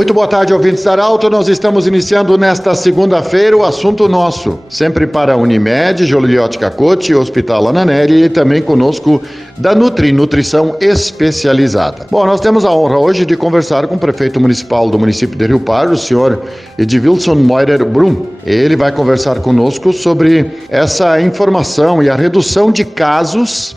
Muito boa tarde, ouvintes da Arauto. Nós estamos iniciando nesta segunda-feira o assunto nosso, sempre para Unimed, Joliote Cacote, Hospital Ananelli e também conosco da Nutri, Nutrição Especializada. Bom, nós temos a honra hoje de conversar com o prefeito municipal do município de Rio Pardo, o senhor Edilson Moirer Brum. Ele vai conversar conosco sobre essa informação e a redução de casos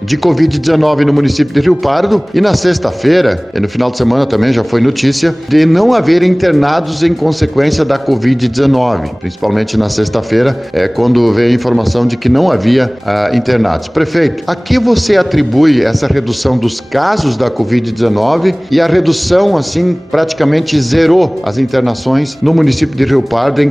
de Covid-19 no município de Rio Pardo. E na sexta-feira, e no final de semana também já foi notícia, de não haver internados em consequência da Covid-19. Principalmente na sexta-feira, é quando veio a informação de que não havia ah, internados. Prefeito, a que você atribui essa redução dos casos da Covid-19 e a redução, assim, praticamente zerou as internações no município de Rio Pardo em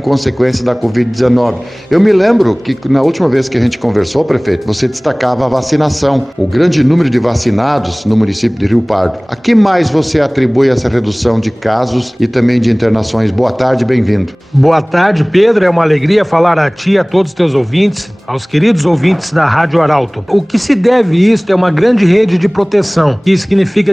consequência da Covid-19. Eu me lembro que na última vez que a gente conversou, prefeito, você destacava a vacinação, o grande número de vacinados no município de Rio Pardo. A que mais você atribui essa redução de casos e também de internações? Boa tarde, bem-vindo. Boa tarde, Pedro. É uma alegria falar a ti, a todos os teus ouvintes, aos queridos ouvintes da Rádio Arauto. O que se deve isto é uma grande rede de proteção, que significa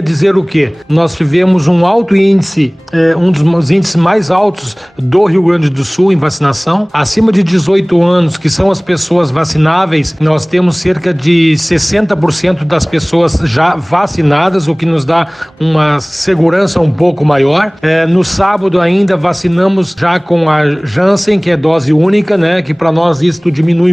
dizer o quê? Nós tivemos um alto índice, eh, um dos índices mais altos do Rio Grande do Sul em vacinação. Acima de 18 anos, que são as pessoas vacináveis, nós temos cerca de 60% das pessoas já vacinadas, o que nos dá uma segurança um pouco maior. Eh, no sábado ainda vacinamos já com a Janssen, que é dose única, né? Que para nós isto diminui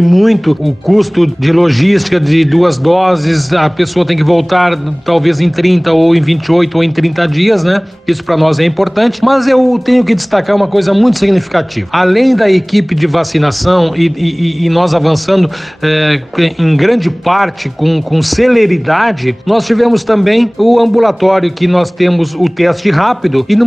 muito o custo de logística de duas doses. A pessoa tem que voltar talvez em 30 ou em 28 ou em 30 dias, né? Isso para nós é importante. Mas eu tenho que destacar uma coisa muito significativa. Além da equipe de vacinação e, e, e nós avançando eh, em grande parte com, com celeridade, nós tivemos também o ambulatório que nós temos o teste rápido e no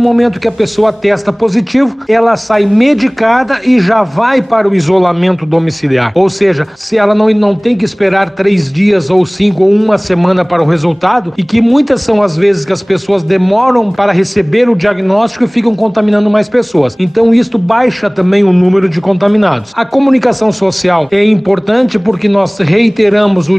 momento que a pessoa testa positivo, ela sai medicada e já vai para o isolamento domiciliar. Ou seja, se ela não, não tem que esperar três dias ou cinco ou uma semana para o resultado, e que muitas são as vezes que as pessoas demoram para receber o diagnóstico e ficam contaminando mais pessoas. Então, isto baixa também o número de contaminados. A comunicação social é importante porque nós reiteramos o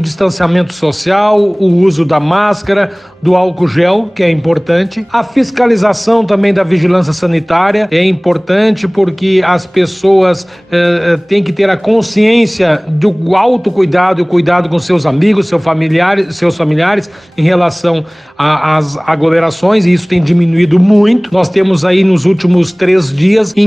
distanciamento social, o uso da máscara, do álcool gel, que é importante. A fiscalização também da vigilância sanitária é importante porque as pessoas eh, eh têm que ter a consciência do autocuidado e o cuidado com seus amigos, seus familiares, seus familiares em relação às aglomerações, e isso tem diminuído muito. Nós temos aí nos últimos três dias, em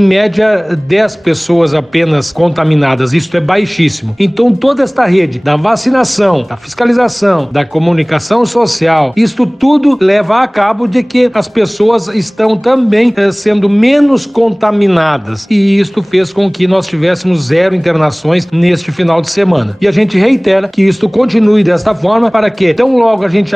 média, 10 pessoas apenas contaminadas. Isso é baixíssimo. Então, toda esta rede da vacinação, da fiscalização, da comunicação social, isto tudo leva a cabo de que as pessoas estão também eh, sendo menos contaminadas. E isto fez com que nós tivéssemos zero internações neste final de semana. E a gente reitera que isto continue desta forma para que, tão logo a gente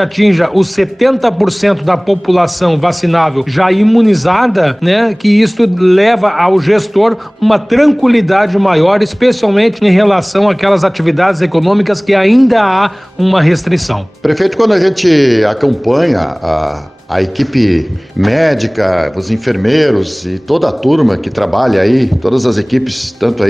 atinja os 70% da população vacinável já imunizada, né, que isto leva ao gestor uma tranquilidade maior, especialmente em relação àquelas atividades econômicas que ainda há uma restrição. Prefeito, quando a gente acompanha a a equipe médica, os enfermeiros e toda a turma que trabalha aí, todas as equipes, tanto a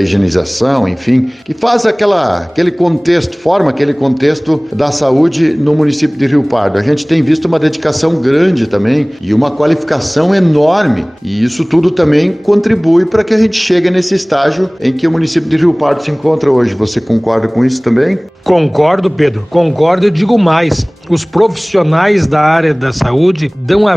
higienização, enfim, que faz aquela, aquele contexto, forma aquele contexto da saúde no município de Rio Pardo. A gente tem visto uma dedicação grande também e uma qualificação enorme, e isso tudo também contribui para que a gente chegue nesse estágio em que o município de Rio Pardo se encontra hoje. Você concorda com isso também? Concordo, Pedro. Concordo e digo mais. Os profissionais da área da saúde dão a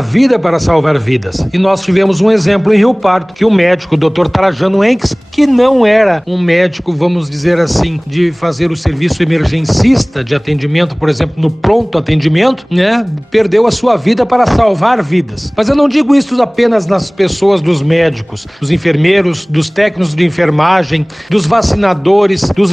vida para salvar vidas. E nós tivemos um exemplo em Rio Pardo, que o médico, o Dr. Trajano Enks, que não era um médico, vamos dizer assim, de fazer o serviço emergencista de atendimento, por exemplo, no pronto atendimento, né, perdeu a sua vida para salvar vidas. Mas eu não digo isso apenas nas pessoas dos médicos, dos enfermeiros, dos técnicos de enfermagem, dos vacinadores, dos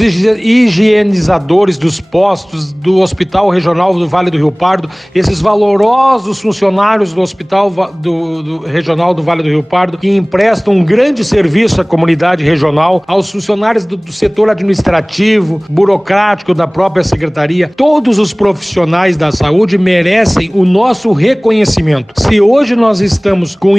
higienizadores dos postos, do Hospital Regional do Vale Vale do Rio Pardo, esses valorosos funcionários do Hospital do, do Regional do Vale do Rio Pardo, que emprestam um grande serviço à comunidade regional, aos funcionários do, do setor administrativo, burocrático da própria secretaria, todos os profissionais da saúde merecem o nosso reconhecimento. Se hoje nós estamos com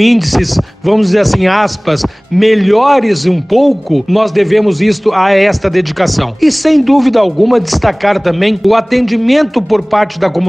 índices, vamos dizer assim, aspas, melhores um pouco, nós devemos isto a esta dedicação. E sem dúvida alguma destacar também o atendimento por parte da comunidade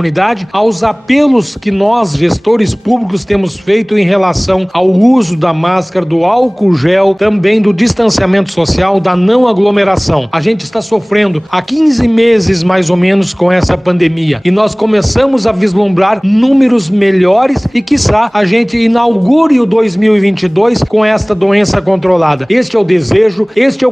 aos apelos que nós, gestores públicos, temos feito em relação ao uso da máscara, do álcool gel, também do distanciamento social, da não aglomeração. A gente está sofrendo há 15 meses mais ou menos com essa pandemia e nós começamos a vislumbrar números melhores e quiçá a gente inaugure o 2022 com esta doença controlada. Este é o desejo, este é o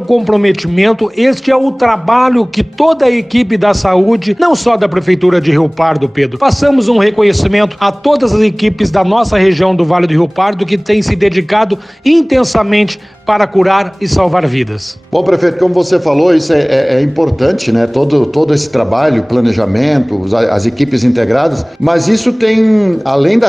comprometimento, este é o trabalho que toda a equipe da saúde, não só da prefeitura de Rio Pardo, Pedro, façamos um reconhecimento a todas as equipes da nossa região do Vale do Rio Pardo que têm se dedicado intensamente para curar e salvar vidas. Bom, prefeito, como você falou, isso é, é, é importante, né? Todo, todo esse trabalho, planejamento, as, as equipes integradas, mas isso tem, além da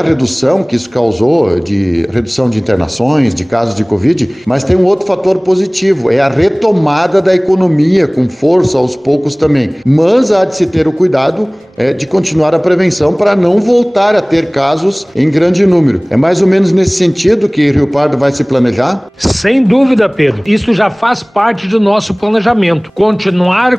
redução que isso causou, de redução de internações, de casos de Covid, mas tem um outro fator positivo, é a retomada da economia com força aos poucos também. Mas há de se ter o cuidado é, de continuar a prevenção para não voltar a ter casos em grande número. É mais ou menos nesse sentido que Rio Pardo vai se planejar? Sem dúvida, Pedro. Isso já faz parte do nosso planejamento. Continuar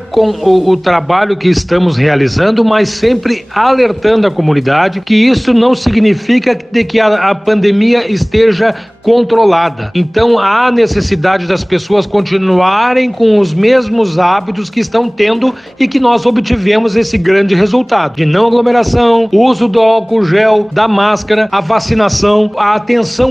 com o, o trabalho que estamos realizando, mas sempre alertando a comunidade que isso não significa de que a, a pandemia esteja controlada. Então há necessidade das pessoas continuarem com os mesmos hábitos que estão tendo e que nós obtivemos esse grande resultado de não aglomeração, uso do álcool gel, da máscara, a vacinação, a atenção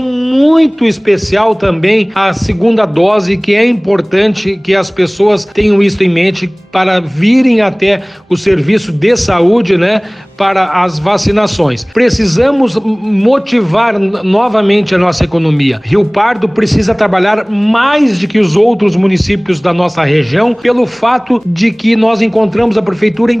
muito especial também à segunda dose, que é importante que as pessoas tenham isso em mente para virem até o serviço de saúde, né, para as vacinações. Precisamos motivar novamente a nossa economia. Rio Pardo precisa trabalhar mais do que os outros municípios da nossa região, pelo fato de que nós encontramos a prefeitura em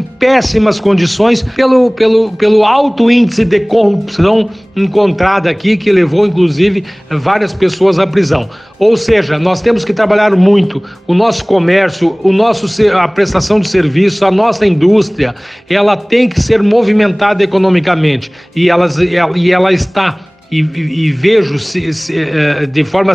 péssimas condições, pelo, pelo, pelo alto índice de corrupção encontrada aqui, que levou inclusive várias pessoas à prisão. Ou seja, nós temos que trabalhar muito o nosso comércio, o nosso a prestação de serviço, a nossa indústria, ela tem que ser movimentada economicamente e ela, e ela está e, e, vejo se, se, eh, de forma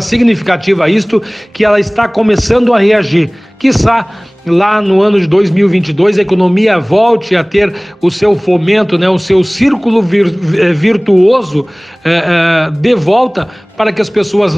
significativa isto que ela está começando a reagir. Quiçá lá no ano de 2022 a economia volte a ter o seu fomento, né, o seu círculo vir, eh, virtuoso eh, eh, de volta para que as pessoas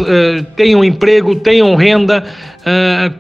tenham emprego, tenham renda,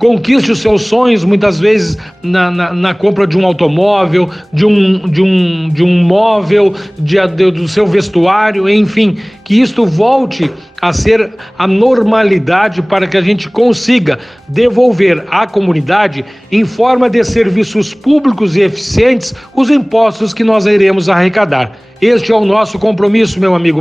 conquiste os seus sonhos, muitas vezes na, na, na, compra de um automóvel, de um, de um, de um móvel, de, de, do seu vestuário, enfim, que isto volte a ser a normalidade para que a gente consiga devolver à comunidade, em forma de serviços públicos e eficientes, os impostos que nós iremos arrecadar. Este é o nosso compromisso, meu amigo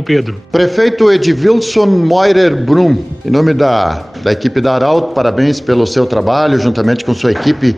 Pedro. Prefeito Edvilson Moirer Brum, em nome da, da equipe da Arauto, parabéns pelo seu trabalho, juntamente com sua equipe,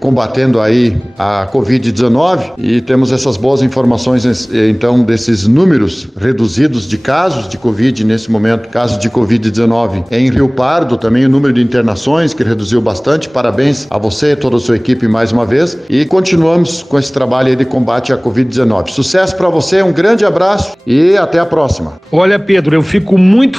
combatendo aí a Covid-19. E temos essas boas informações, então, desses números reduzidos de casos de Covid nesse momento, casos de Covid-19 em Rio Pardo, também o número de internações que reduziu bastante. Parabéns a você e toda a sua equipe mais uma vez. E continuamos com esse trabalho de combate à Covid-19. Sucesso para você você, um grande abraço e até a próxima. Olha, Pedro, eu fico muito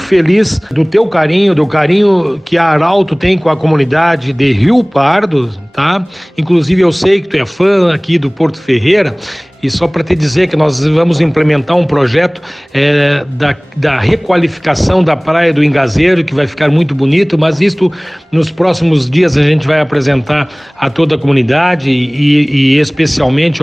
feliz do teu carinho, do carinho que a Arauto tem com a comunidade de Rio Pardo, tá? Inclusive eu sei que tu é fã aqui do Porto Ferreira e só para te dizer que nós vamos implementar um projeto é, da, da requalificação da Praia do Engazeiro, que vai ficar muito bonito, mas isto nos próximos dias a gente vai apresentar a toda a comunidade e, e especialmente,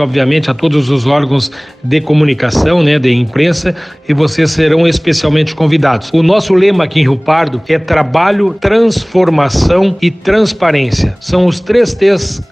obviamente, a todos os órgãos de comunicação, né, de imprensa, e vocês serão especialmente convidados. O nosso lema aqui em Rio Pardo é trabalho, transformação e transparência. São os três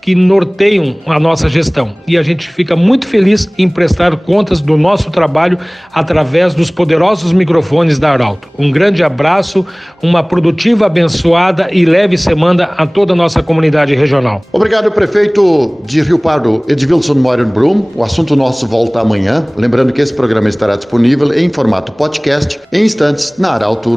que norteiam a nossa gestão. E a gente fica muito feliz em prestar contas do nosso trabalho através dos poderosos microfones da Arauto. Um grande abraço, uma produtiva, abençoada e leve semana a toda a nossa comunidade regional. Obrigado, prefeito de Rio Pardo, Edvilson Moirenbrum. O assunto nosso volta amanhã. Lembrando que esse programa estará disponível em formato podcast em instantes na Arauto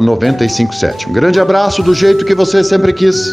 957. Um grande abraço do jeito que você sempre quis.